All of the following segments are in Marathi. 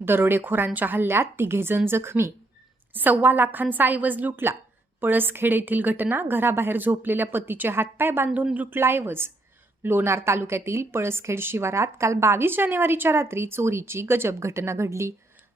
दरोडेखोरांच्या हल्ल्यात तिघेजण जखमी. सव्वा लाखांचा ऐवज लुटला. पळसखेड येथील घटना घराबाहेर झोपलेल्या पतीचे हातपाय बांधून लुटला ऐवज. लोणार तालुक्यातील पळसखेड शिवारात काल बावीस जानेवारीच्या रात्री चोरीची गजब घटना घडली.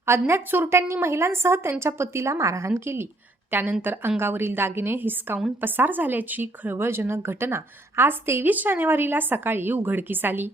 अज्ञात चोरट्यांनी महिलांसह त्यांच्या पतीला मारहाण केली. त्यानंतर अंगावरील दागिने हिसकावून पसार झाल्याची खळबळजनक घटना आज तेवीस जानेवारीला सकाळी उघडकीस आली.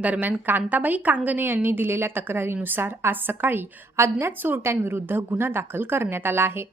दरम्यान कांताबाई कांगणे यांनी दिलेल्या तक्रारीनुसार आज सकाळी अज्ञात चोरट्यांविरुद्ध गुन्हा दाखल करण्यात आला आहे.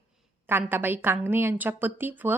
कांताबाई कांगणे यांच्या पती व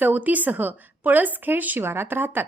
सवतीसह पळसखेड शिवारात राहतात.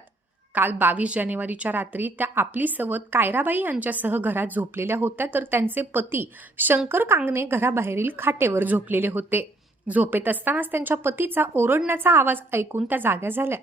काल बावीस जानेवारीच्या रात्री त्या आपली सवत कायराबाई यांच्यासह घरात झोपलेल्या होत्या तर त्यांचे पती शंकर कांगणे घराबाहेरील खाटेवर झोपलेले होते. झोपेत असतानाच त्यांच्या पतीचा ओरडण्याचा आवाज ऐकून त्या जाग्या झाल्या.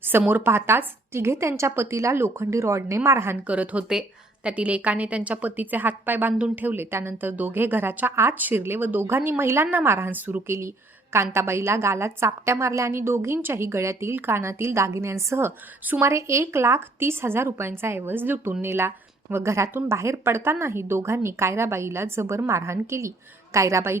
समोर पाहताच तिघे त्यांच्या पतीला लोखंडी रॉडने मारहाण करत होते. त्यातील एकाने त्यांच्या पतीचे हातपाय बांधून ठेवले. त्यानंतर दोघे घराच्या आत शिरले व दोघांनी महिलांना मारहाण सुरू केली. कांताबाईला गालात चापट्या मारल्या आणि दोघींच्याही गळ्यातील कानातील दागिन्यांसह सुमारे एक लाख तीस हजार रुपयांचा ऐवज लुटून नेला व घरातून बाहेर पडतानाही दोघांनी कायराबाईला जबर मारहाण केली. कायराबाई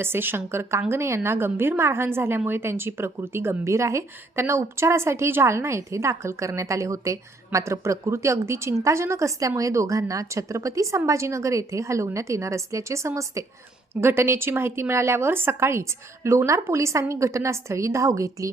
तसेच शंकर कांगणे यांना गंभीर मारहाण झाल्यामुळे त्यांची प्रकृती गंभीर आहे. त्यांना उपचारासाठी जालना येथे दाखल करण्यात आले होते. मात्र प्रकृती अगदी चिंताजनक असल्यामुळे दोघांना छत्रपती संभाजीनगर येथे हलवण्यात येणार असल्याचे समजते. घटनेची माहिती मिळाल्यावर सकाळीच लोणार पोलिसांनी घटनास्थळी धाव घेतली.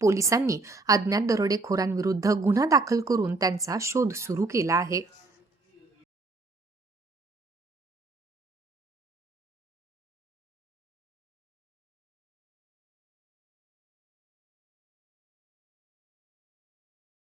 पोलिसांनी अज्ञात दरोडेखोरांविरुद्ध गुन्हा दाखल करून त्यांचा शोध सुरू केला आहे.